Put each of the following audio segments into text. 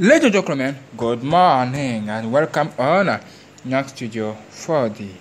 Ladies and gentlemen, good morning and welcome on Gnang Studio 4D.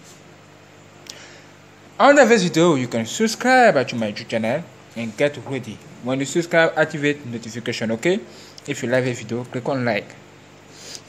Under this video, you can subscribe to my YouTube channel and get ready. When you subscribe, activate notification, okay? If you like the video, click on like.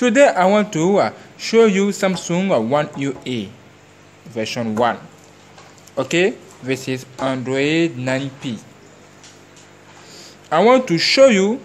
Today, I want to uh, show you Samsung One UI version 1. Okay, this is Android 9P. I want to show you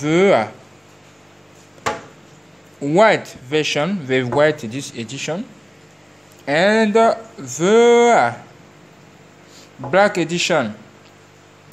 the uh, white version, the white edition, and the black edition,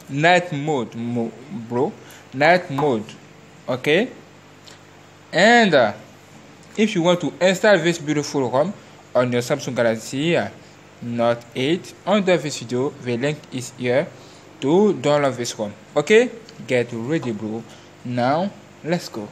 night mode, bro, night mode, okay. And uh, if you want to install this beautiful ROM on your Samsung Galaxy uh, Note 8, under this video, the link is here to download this ROM. Okay, get ready, bro. Now, let's go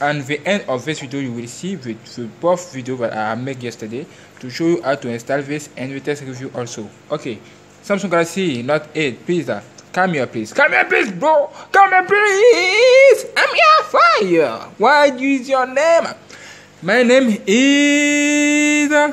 and the end of this video you will see the, the both video that I made yesterday to show you how to install this and the test review also. Okay, Samsung Galaxy Note 8, please, uh, come here please. Come here please, bro. Come here please. I'm here you. What is your name? My name is uh,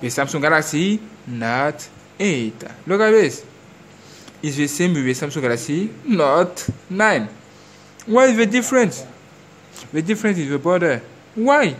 the Samsung Galaxy Note 8. Look at this. It's the same with the Samsung Galaxy Note 9. What is the difference? The difference is the border. Why?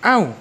How?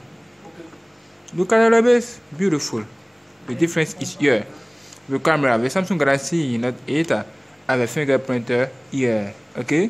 Look at the base. Beautiful. The difference is here. The camera, the Samsung Galaxy Note 8 have a fingerprinter here. Okay?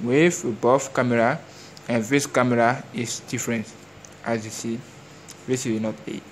With both camera and this camera is different. As you see, this is Note 8.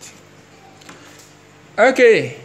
Okay.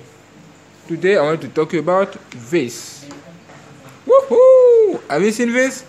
Today I want to talk about this. Have you seen this?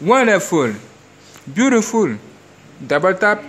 Wonderful, beautiful, double tap,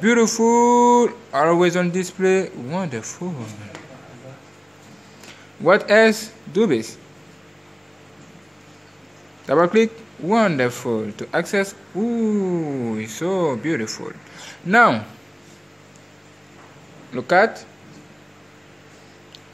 beautiful, always on display, wonderful. What else? Do this. Double click, wonderful. To access, ooh, so beautiful. Now, look at,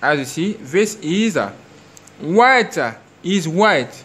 as you see, this is a white is white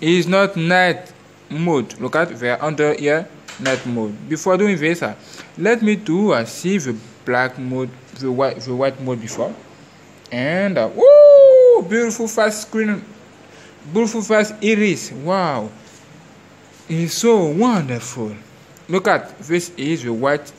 is not night mode. Look at we are under here night mode. Before doing this uh, let me do uh, see the black mode the white the white mode before. And uh, woo, beautiful fast screen beautiful fast iris. Wow. It's so wonderful. Look at this is the white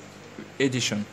edition.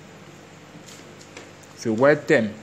The white theme.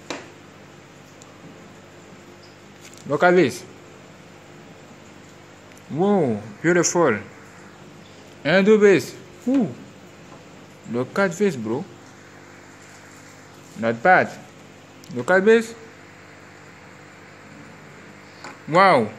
Look at this. Whoa, beautiful. And this. Ooh. Look at this, bro. Not bad. Look at this. Wow.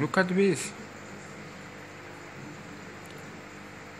Look at this.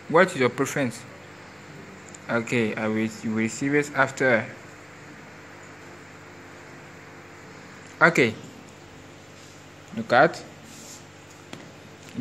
What is your preference? Okay, I will, will see this after. okay look at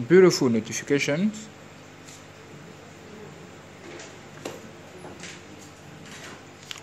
beautiful notifications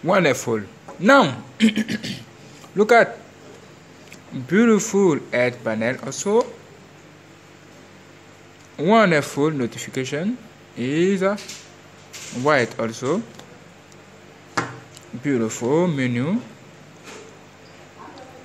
wonderful. Now look at beautiful head panel also. Wonderful notification is white also. Beautiful menu.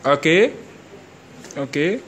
Okay. Okay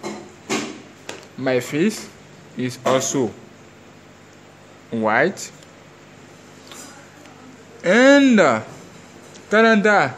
my face is also white and uh, calendar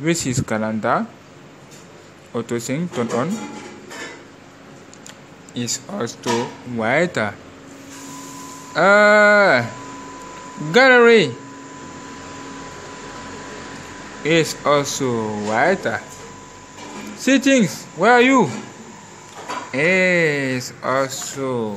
this is calendar auto sync turn on is also white uh, gallery is also white. Settings, where are you? Is also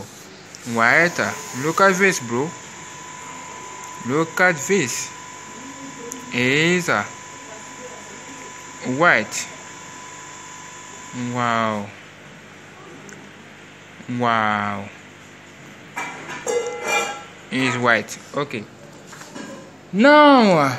white. Look at this, bro. Look at this. Is white. Wow. Wow. Is white. Okay. Now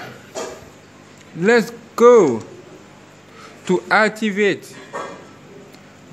let's go to activate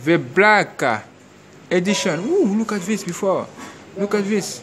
the black edition. Ooh, look at this before. Look at this.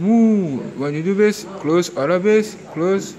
Ooh, when you do this, close all of this, close,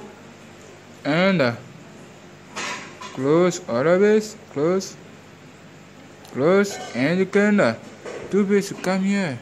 and uh, close all of this, close, close, and you can uh, do this, come here,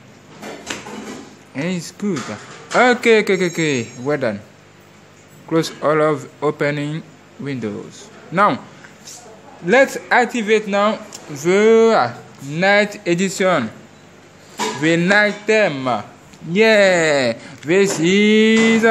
and it's good. Okay, okay, okay, okay, well done. Close all of opening windows. Now, let's activate now the night edition, the night theme. Yeah, this is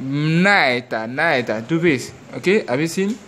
night, night. Do this, okay? Have you seen?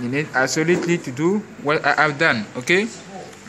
You need absolutely to do what I have done, okay?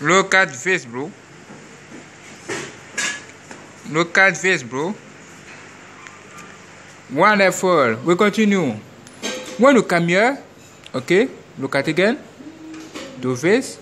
Look at this, bro. Look at this, bro. Wonderful. We continue. When you come here, okay? Look at again. Do this.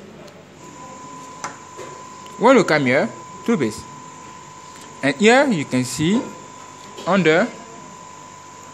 When you come here, do this. And here you can see under,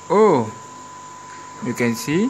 oh, you can see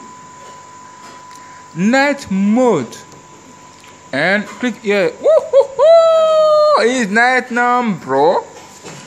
night mode. And click here. It's night now, bro.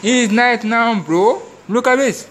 It's night now, bro. Look at this.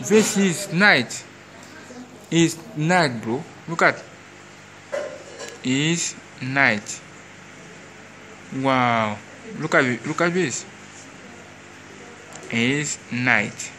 This is night. It's night, bro. Look at. It's night. Wow. Look at. Look at this. It's night.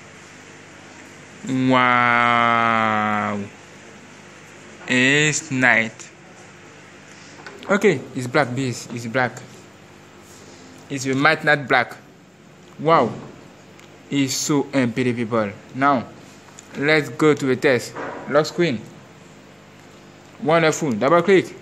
Wow. It's night. Okay, it's black bees. It's black. It's a not black. Wow. It's so unbelievable. Now, let's go to the test. Lock screen. Wonderful. Double click.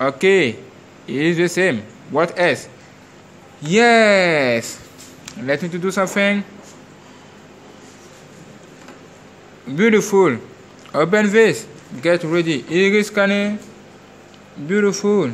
Okay. It's the same. What else? Yes. Let me to do something. Beautiful. Open this. Get ready. Iris scanning. Beautiful.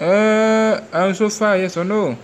Uh, I'm so far. Yes or no?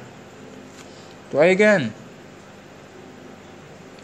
Try again.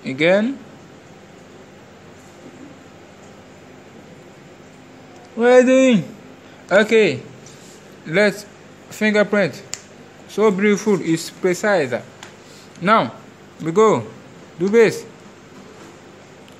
Again. What are you doing? Okay. Let's fingerprint. So beautiful. It's precise. Now, we go. Do this.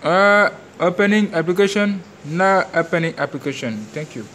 Uh, opening application. Now opening application. Thank you.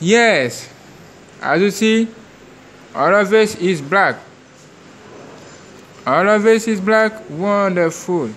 Yes. As you see, all of this is black. All of this is black. Wonderful.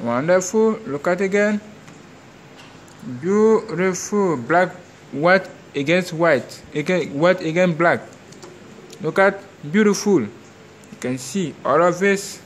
Wonderful. Look at again. Beautiful. Black, white against white. Again, white against black. Look at beautiful. You can see all of this.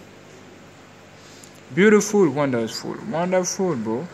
Beautiful, wonderful, wonderful, bro.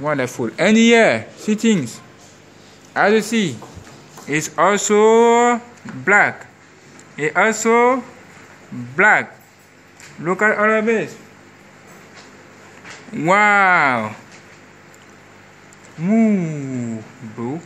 Wonderful. And here, settings. As you see, it's also black. It also black. Look at all of this. Wow. Move, bro.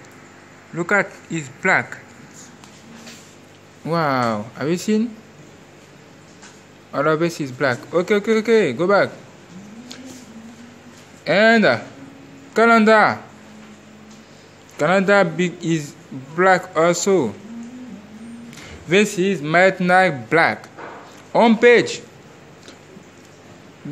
Look at it's black. Wow. Have you seen? All of this is black. Okay, okay, okay. Go back. And uh, Canada. Calendar big is black also. This is midnight black. Home page.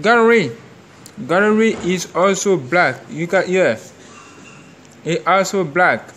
Gallery. Gallery is also black. You can hear. It also black.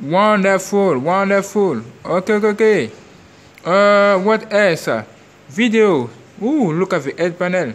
Wonderful, wonderful. Okay, okay, okay. Uh, what else? Video. Ooh, look at the head panel.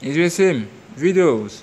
It's the same. Videos.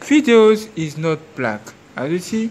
Videos is not black. As you see,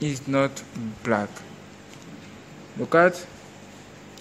is not black. Look at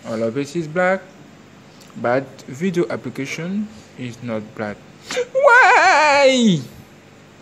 all of this is black, but video application is not black. Why?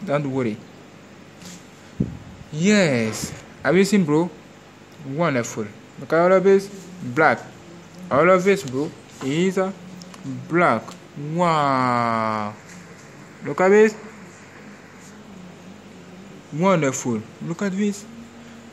Don't worry. Yes, have you seen, bro? Wonderful. Look at all of this black. All of this, bro, is black. Wow. Look at this. Wonderful. Look at this.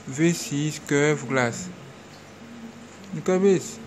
This is curved glass. Look at this.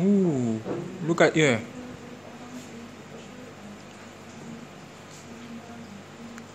Ooh, look at here.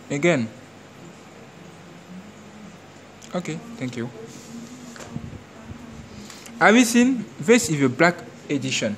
again okay thank you. Have you seen this is a black edition?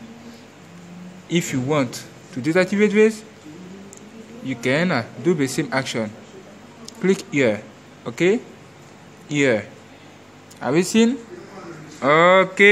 If you want to deactivate this you can uh, do the same action. Click here okay? Here. Have you seen? Okay.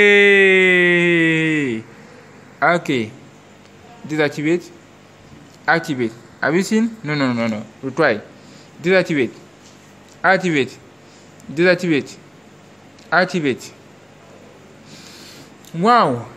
Okay. Deactivate. Activate. Have you seen? No no no no. Retry. Deactivate. Activate deactivate. Activate. Wow.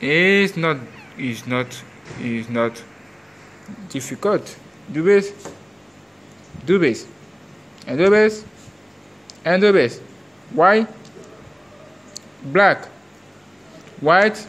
It's not it's not it's not difficult. Do this do this and do this and do this why black. White.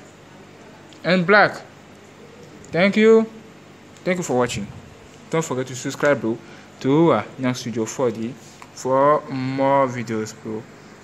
And black. Thank you. Thank you for watching. Don't forget to subscribe bro. To our next Studio 4D for more videos bro.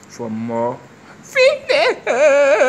For more videos.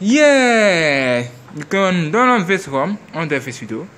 Yeah. You can download this ROM under this video.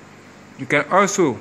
You can also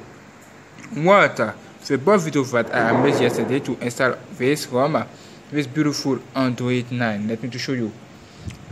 watch the both videos that I made yesterday to install this ROM this beautiful Android 9 let me to show you.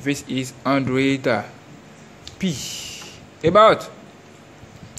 This is Android P. About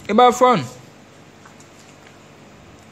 about phone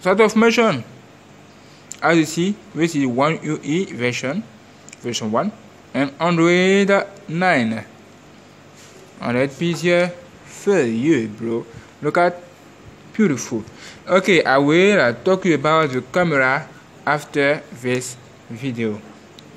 sort of mission as you see this is one UI version version 1 and Android 9 Android P here for you bro. Look at beautiful. Okay I will uh, talk you about the camera after this video.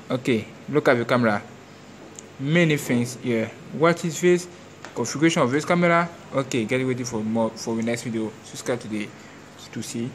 Okay look at the camera. Many things here. What is this configuration of this camera? Okay get ready for more for the next video. Subscribe today to see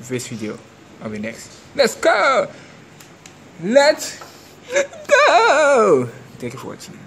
this video. I'll be next. Let's go! Let's go! Thank you for watching